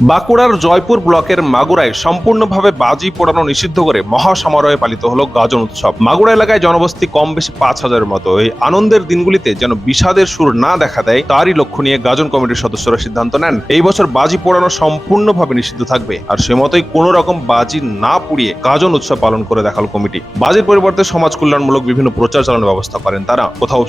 বাঁকুড়ার জয়পুর ব্লকের মাগুরায় সম্পূর্ণভাবে বাজি পোড়ানো নিষিদ্ধ করে মহাসমারোহে পালিত হলো গাজন উৎসব। মাগুরা এলাকায় জনবস্তি কম বেশি পাঁচ হাজারের মতো। এই আনন্দের দিনগুলিতে যেন বিষাদের সুর না দেখা দেয়, তারই লক্ষ্য নিয়ে গাজন কমিটির সদস্যরা সিদ্ধান্ত নেন, এই বছর বাজি পোড়ানো সম্পূর্ণভাবে নিষিদ্ধ থাকবে। আর সে মতোই কোনো রকম বাজি না পুড়িয়ে গাজন উৎসব পালন করে দেখাল কমিটি। বাজির পরিবর্তে সমাজ কল্যাণমূলক বিভিন্ন প্রচার চালানোর ব্যবস্থা করেন তারা। কোথাও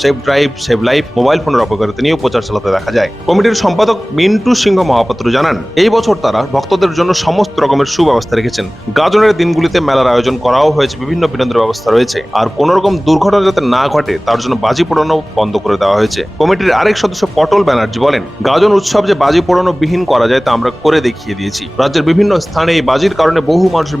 save drive, save life, mobile ফোনের অপকারিতা নিয়েও প্রচার চালাতে দেখা যায়। কমিটির সম্পাদক মিন্টু সিংহ মহাপাত্র জানান, এই বছর তারা ভক্তদের জন্য সমস্ত রকমের সুব্যবস্থা রেখেছেন। গাজনের দিনগুলিতে মেলার আয়োজন করাও হয়েছে, বিভিন্ন বিনোদনের ব্যবস্থা রয়েছে। আর কোন রকম দুর্ঘটনা যাতে না ঘটে, তার জন্য বাজি পোড়ানো বন্ধ করে দেওয়া হয়েছে। কমিটির আরেক সদস্য পটল ব্যানার্জি বলেন, গাজন উৎসব যে বাজি পোড়ানো বিহীন করা যায় তা আমরা করে দেখিয়ে দিয়েছি। রাজ্যের বিভিন্ন স্থানে এই বাজির কারণে বহু মানুষের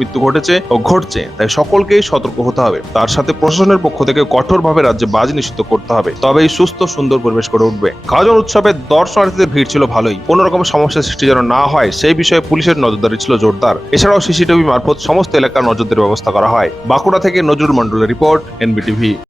মৃত্যু ঘটেছে ও ঘটছে, তাই সকলকেই সতর্ক হতে হবে। তার সাথে প্রশাসনের পক্ষ থেকে কঠোরভাবে রাজ্যে বাজি নিষিদ্ধ করতে হবে। তবেই সুস্থ সুন্দর পরিবেশ করে উঠবে। গাজন উৎসবে দর্শনার্থীদের ভিড় ছিল ভালোই। কোনো রকম সমস্যার সৃষ্টি যেন না হয় সেই বিষয়ে পুলিশের নজরদারি ছিল জোরদার। এছাড়াও সিসিটিভি মারফত সমস্ত এলাকার নজরদের ব্যবস্থা করা হয়। বাঁকুড়া থেকে নজরুল মন্ডলের রিপোর্ট, এনবিটিভি।